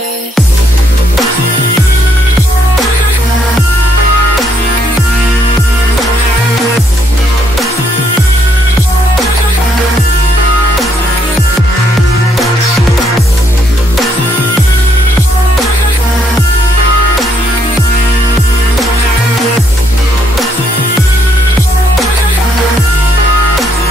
picture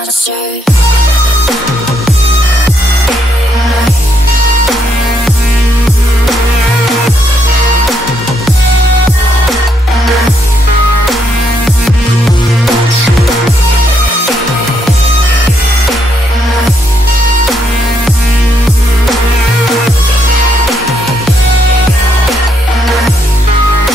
Monster.